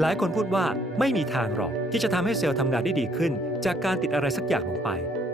หลายคนพูดว่าไม่มีทางหรอกที่จะทำให้เซลล์ทำงานได้ดีขึ้น จากการติดอะไรสักอย่างลงไป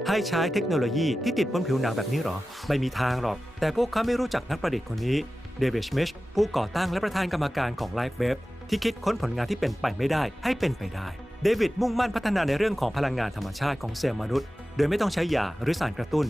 ให้ใช้เทคโนโลยีที่ติดบนผิวหนังแบบนี้หรอ ไม่มีทางหรอก แต่พวกเขาไม่รู้จักนักประดิษฐ์คนนี้เดวิดชมิชผู้ก่อตั้งและประธานกรรมการของ LifeWave ที่คิดค้นผลงานที่เป็นไปไม่ได้ให้เป็นไปได้เดวิดมุ่งมั่นพัฒนาในเรื่องของพลังงานธรรมชาติของเซลล์มนุษย์ โดยไม่ต้องใช้ยาหรือสารกระตุ้น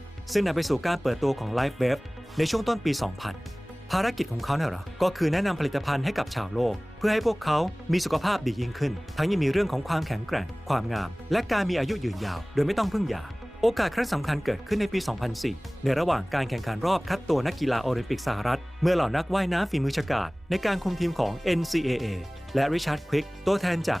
ซึ่งนำไปสู่การเปิดตัวของ LifeWave ในช่วงต้นปี 2000 ภารกิจของเขาเนี่ยหรอ ก็คือแนะนำผลิตภัณฑ์ให้กับชาวโลก เพื่อให้พวกเขามีสุขภาพดียิ่งขึ้น ทั้งยังมีเรื่องของความแข็งแกร่ง ความงาม และการมีอายุยืนยาว โดยไม่ต้องพึ่งยา โอกาสครั้งสำคัญเกิดขึ้นในปี 2004 ในระหว่างการแข่งขันรอบคัดตัวนักกีฬาโอลิมปิกสหรัฐ เมื่อเหล่านักว่ายน้ำฝีมือฉกาจในการคุมทีมของ NCAA และริชาร์ดควิกตัวแทนจาก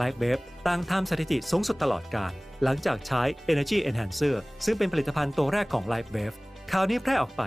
LifeWave ต่างทำสถิติสูงสุดตลอดการหลังจากใช้ Energy Enhancer ซึ่งเป็นผลิตภัณฑ์ตัวแรกของ LifeWave ข่าวนี้แพร่ออกไป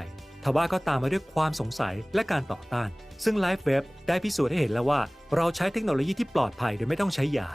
ทว่าก็ตามมาด้วยความสงสัยและการต่อต้าน ซึ่ง LifeWave ได้พิสูจน์ให้เห็นแล้วว่า เราใช้เทคโนโลยีที่ปลอดภัยโดยไม่ต้องใช้ยา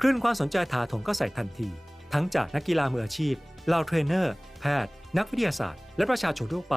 คลื่นความสนใจถาโถมก็ใส่ทันที ทั้งจากนักกีฬามืออาชีพเหล่าเทรนเนอร์ แพทย์ นักวิทยาศาสตร์ และประชาชนทั่วไป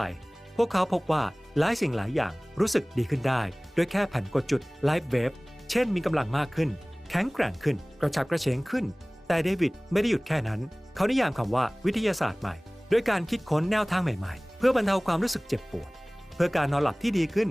พวกเขาพบว่าหลายสิ่งหลายอย่างรู้สึกดีขึ้นได้ด้วยแค่แผ่นกดจุด Live Wave เช่นมีกำลังมากขึ้น แข็งแกร่งขึ้น กระชับกระเฉงขึ้น แต่เดวิดไม่ได้หยุดแค่นั้น เขานิยามคำว่าวิทยาศาสตร์ใหม่ ด้วยการคิดค้นแนวทางใหม่ๆ พื่อบรรเทาความรู้สึกเจ็บปวด เพื่อการนอนหลับที่ดีขึ้น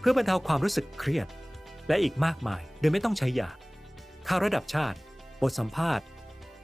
เพื่อบรรเทาความรู้สึกเครียด และอีกมากมายโดยไม่ต้องใช้ยาข่าวระดับชาติ บทสัมภาษณ์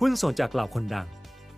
หุ้นส่วนจากเหล่าคนดัง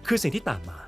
คือสิ่งที่ตามมา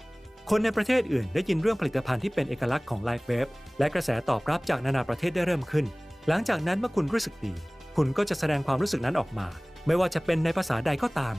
คนในประเทศอื่นได้ยินเรื่องผลิตภัณฑ์ที่เป็นเอกลักษณ์ของ LifeWave และกระแสตอบรับจากนานาประเทศได้เริ่มขึ้น หลังจากนั้นเมื่อคุณรู้สึกดี คุณก็จะแสดงความรู้สึกนั้นออกมา ไม่ว่าจะเป็นในภาษาใดก็ตาม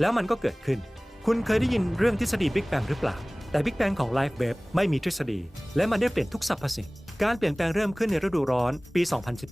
แล้วมันก็เกิดขึ้น คุณเคยได้ยินเรื่องทฤษฎี Big Bang หรือเปล่า แต่ Big Bang ของ LifeWave ไม่มีทฤษฎี และมันได้เปลี่ยนทุกสรรพสิ่ง การเปลี่ยนแปลงเริ่มขึ้นในฤดูร้อนปี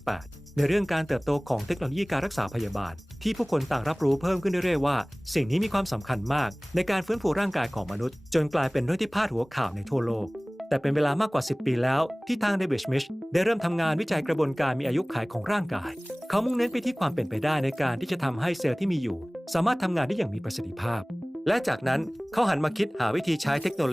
2018 ในเรื่องการเติบโตของเทคโนโลยีการรักษาพยาบาล ที่ผู้คนต่างรับรู้เพิ่มขึ้นเรื่อยๆว่า สิ่งนี้มีความสำคัญมาก ในการฟื้นฟูร่างกายของมนุษย์ จนกลายเป็นเรื่องที่พาดหัวข่าวในทั่วโลกแต่เป็นเวลามากกว่า 10 ปีแล้วที่ทางเดวิดมิชได้เริ่มทำงานวิจัยกระบวนการมีอายุขัยของร่างกาย เขามุ่งเน้นไปที่ความเป็นไปได้ในการที่จะทำให้เซลล์ที่มีอยู่ สามารถทำงานได้อย่างมีประสิทธิภาพ และจากนั้นเขาหันมาคิดหาวิธีใช้เทคโนโล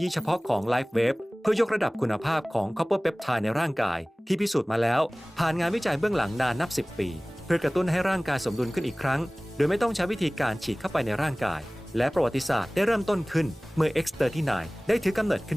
ยีเฉพาะของ LifeWave เพื่อยกระดับคุณภาพของ copper peptide ในร่างกาย ที่พิสูจน์มาแล้ว ผ่านงานวิจัยเบื้องหลังนานนับ 10 ปี เพื่อกระตุ้นให้ร่างกายสมดุลขึ้นอีกครั้ง โดยไม่ต้องใช้วิธีการฉีดเข้าไปในร่างกาย และประวัติศาสตร์ได้เริ่มต้นขึ้นเมื่อ X39 ได้ถือกำเนิดขึ้น